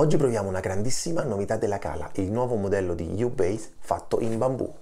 Oggi proviamo una grandissima novità della Cala, il nuovo modello di U-Bass fatto in bambù.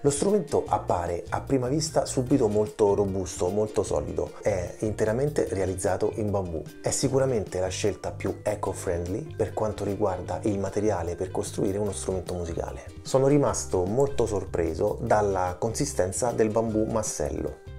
Lo strumento appare a prima vista subito molto robusto, molto solido, è interamente realizzato in bambù. È sicuramente la scelta più eco-friendly per quanto riguarda il materiale per costruire uno strumento musicale. Sono rimasto molto sorpreso dalla consistenza del bambù massello.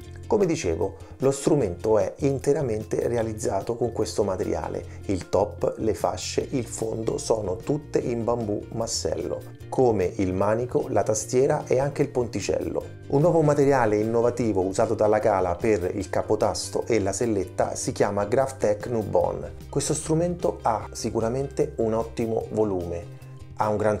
Come dicevo, lo strumento è interamente realizzato con questo materiale. Il top, le fasce, il fondo sono tutte in bambù massello, come il manico, la tastiera e anche il ponticello. Un nuovo materiale innovativo usato dalla Cala per il capotasto e la selletta si chiama GraphTech Nubon. Questo strumento ha sicuramente un ottimo volume, ha un gran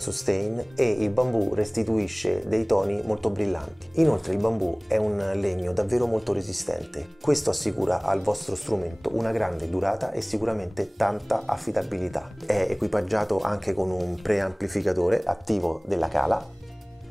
sustain e il bambù restituisce dei toni molto brillanti. Inoltre il bambù è un legno davvero molto resistente. Questo assicura al vostro strumento una grande durata e sicuramente tanta affidabilità. È equipaggiato anche con un preamplificatore attivo della Cala.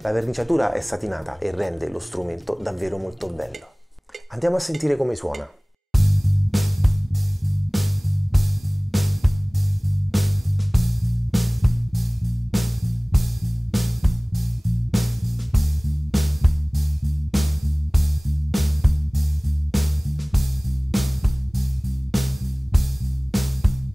La verniciatura è satinata e rende lo strumento davvero molto bello. Andiamo a sentire come suona.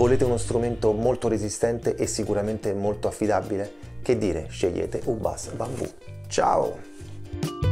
Volete uno strumento molto resistente e sicuramente molto affidabile? Che dire, scegliete un Bass Bamboo. Ciao!